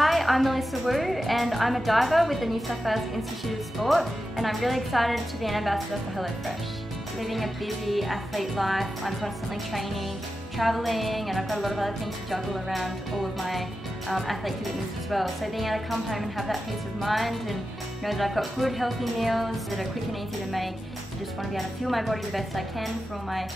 Hi, I'm Melissa Wu and I'm a diver with the New South Wales Institute of Sport and I'm really excited to be an ambassador for HelloFresh. Living a busy athlete life, I'm constantly training, travelling and I've got a lot of other things to juggle around all of my um, athlete commitments as well. So being able to come home and have that peace of mind and know that I've got good healthy meals that are quick and easy to make I just want to be able to fuel my body the best I can for all my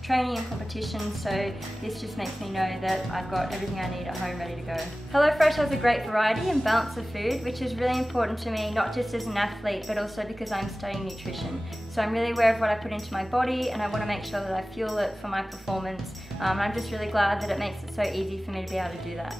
training and competition. So this just makes me know that I've got everything I need at home ready to go. HelloFresh has a great variety and balance of food, which is really important to me, not just as an athlete, but also because I'm studying nutrition. So I'm really aware of what I put into my body and I want to make sure that I fuel it for my performance. Um, I'm just really glad that it makes it so easy for me to be able to do that.